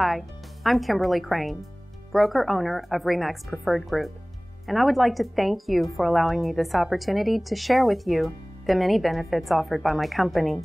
I'm Kymberly Crane, broker owner of REMAX Preferred Group, and I would like to thank you for allowing me this opportunity to share with you the many benefits offered by my company.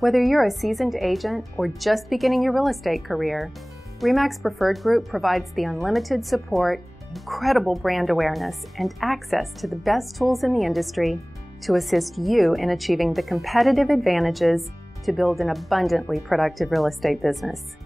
Whether you're a seasoned agent or just beginning your real estate career, REMAX Preferred Group provides the unlimited support, incredible brand awareness, and access to the best tools in the industry to assist you in achieving the competitive advantages to build an abundantly productive real estate business.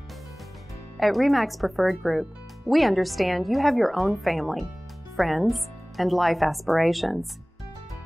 At REMAX Preferred Group, we understand you have your own family, friends, and life aspirations.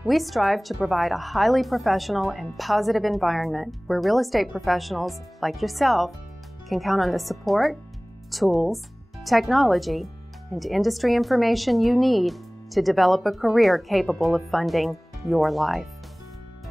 We strive to provide a highly professional and positive environment where real estate professionals like yourself can count on the support, tools, technology, and industry information you need to develop a career capable of funding your life.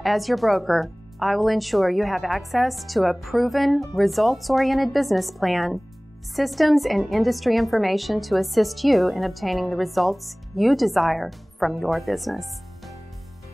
As your broker, I will ensure you have access to a proven, results-oriented business plan systems and industry information to assist you in obtaining the results you desire from your business.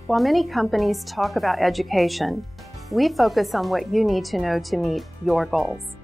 While many companies talk about education, we focus on what you need to know to meet your goals.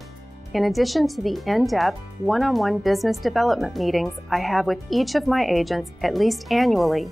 In addition to the in-depth one-on-one business development meetings I have with each of my agents at least annually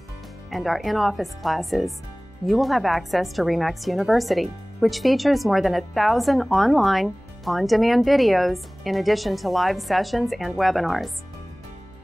and our in-office classes, you will have access to REMAX University, which features more than a thousand online on-demand videos, in addition to live sessions and webinars.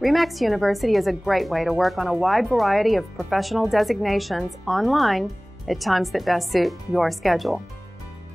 REMAX University is a great way to work on a wide variety of professional designations online at times that best suit your schedule.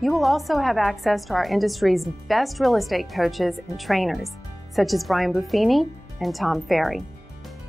You will also have access to our industry's best real estate coaches and trainers, such as Brian Buffini and Tom Ferry.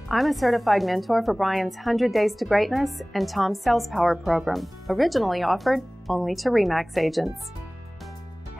I'm a certified mentor for Brian's 100 Days to Greatness and Tom's Sales Power program, originally offered only to REMAX agents.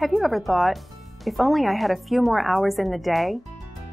Have you ever thought, if only I had a few more hours in the day?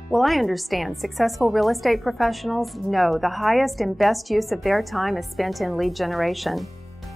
Well, I understand successful real estate professionals know the highest and best use of their time is spent in lead generation.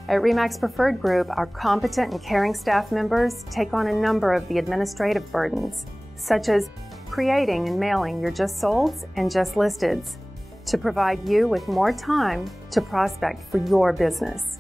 At REMAX Preferred Group, our competent and caring staff members take on a number of the administrative burdens, such as creating and mailing your just solds and just listeds to provide you with more time to prospect for your business.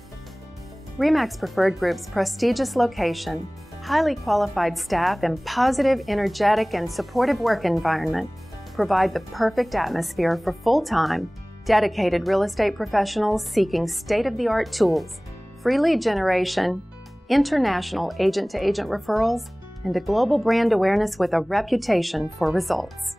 REMAX Preferred Group's prestigious location highly qualified staff, and positive, energetic, and supportive work environment provide the perfect atmosphere for full-time, dedicated real estate professionals seeking state-of-the-art tools, free lead generation, international agent-to-agent referrals, and a global brand awareness with a reputation for results.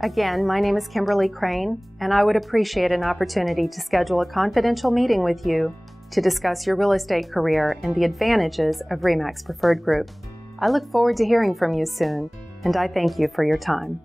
Again, my name is Kymberly Crane, and I would appreciate an opportunity to schedule a confidential meeting with you to discuss your real estate career and the advantages of REMAX Preferred Group. I look forward to hearing from you soon, and I thank you for your time.